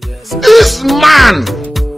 This man!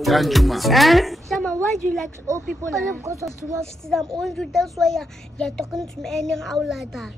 Danjuma. Eh? Sama, why do you like old people? Only because of too much system. Only that's why you're, you're talking to me anyhow like that.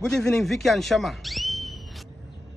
Good evening, Vicky and Shama.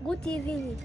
Good evening.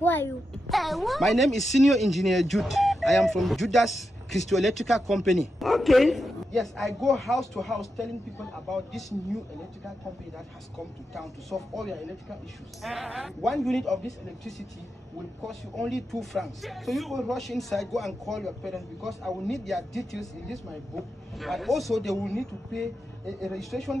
Who are you? Eh, hey. My name is Senior Engineer Jude. I am from Judas Crystal Electrical Company. Okay. Yes, I go house to house telling people about this new electrical company that has come to town to solve all your electrical issues. Uh-huh. One unit of this electricity will cost you only two francs. So you will rush inside, go and call your parents because I will need their details in this my book. And also they will need to pay a, a registration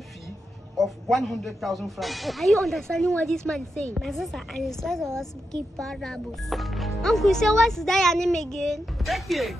fee of 100,000 francs. Are you understanding what this man is saying? My sister, and his sister was keep parables. Uncle, say what's that your name again?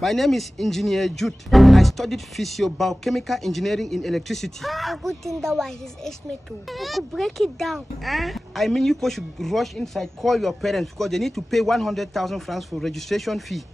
My name is Engineer Jude. I studied physio-biochemical engineering in electricity. A good thing that was his estimate too. Uncle, break it down. Eh? I mean, you people should rush inside, call your parents because they need to pay 100,000 francs for registration fee.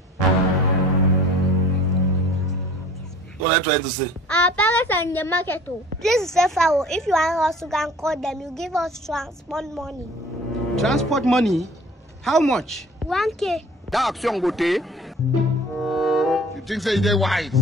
What am I trying to say? Our parents are in the market too. This is very far. If you want us to go and call them, you give us transport money. Transport money? How much? 1K. That action go take. You think say they wise?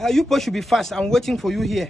Uh, you people should be fast. I'm waiting for you here.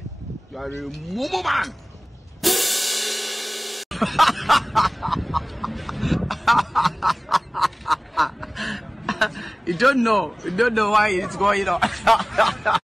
You are a mumu man. You don't know. You don't know why it's going on.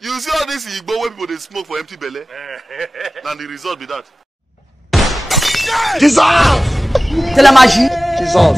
You see all this Igbo wey people dey smoke for empty belle? Na the result be that. Jesus! C'est la magie. Jesus.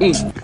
Jesus.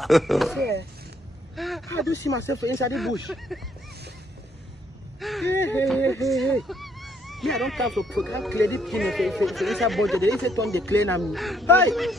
How do you see myself inside the bush? hey, hey, hey, hey, hey. Me, I don't come for program clear the pin for, for, for inside budget. They say turn the clean and Hey!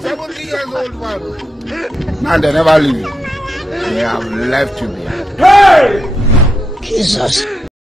70 years old man. Now they never leave you. They have left you behind. Jesus.